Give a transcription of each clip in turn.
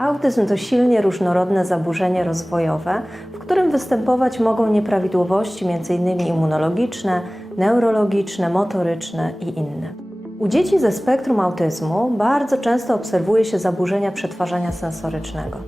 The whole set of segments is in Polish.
Autyzm to silnie różnorodne zaburzenie rozwojowe, w którym występować mogą nieprawidłowości m.in. immunologiczne, neurologiczne, motoryczne i inne. U dzieci ze spektrum autyzmu bardzo często obserwuje się zaburzenia przetwarzania sensorycznego,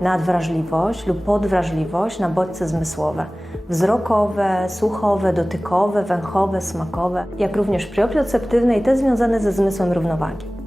nadwrażliwość lub podwrażliwość na bodźce zmysłowe, wzrokowe, słuchowe, dotykowe, węchowe, smakowe, jak również proprioceptywne i te związane ze zmysłem równowagi.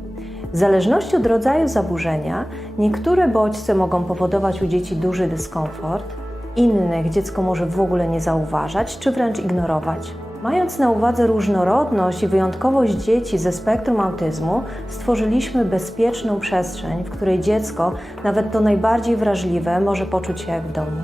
W zależności od rodzaju zaburzenia, niektóre bodźce mogą powodować u dzieci duży dyskomfort, innych dziecko może w ogóle nie zauważać czy wręcz ignorować. Mając na uwadze różnorodność i wyjątkowość dzieci ze spektrum autyzmu, stworzyliśmy bezpieczną przestrzeń, w której dziecko, nawet to najbardziej wrażliwe, może poczuć się jak w domu.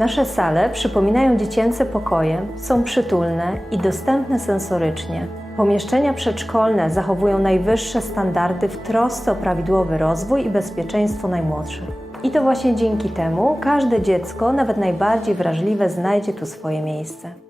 Nasze sale przypominają dziecięce pokoje, są przytulne i dostępne sensorycznie. Pomieszczenia przedszkolne zachowują najwyższe standardy w trosce o prawidłowy rozwój i bezpieczeństwo najmłodszych. I to właśnie dzięki temu każde dziecko, nawet najbardziej wrażliwe, znajdzie tu swoje miejsce.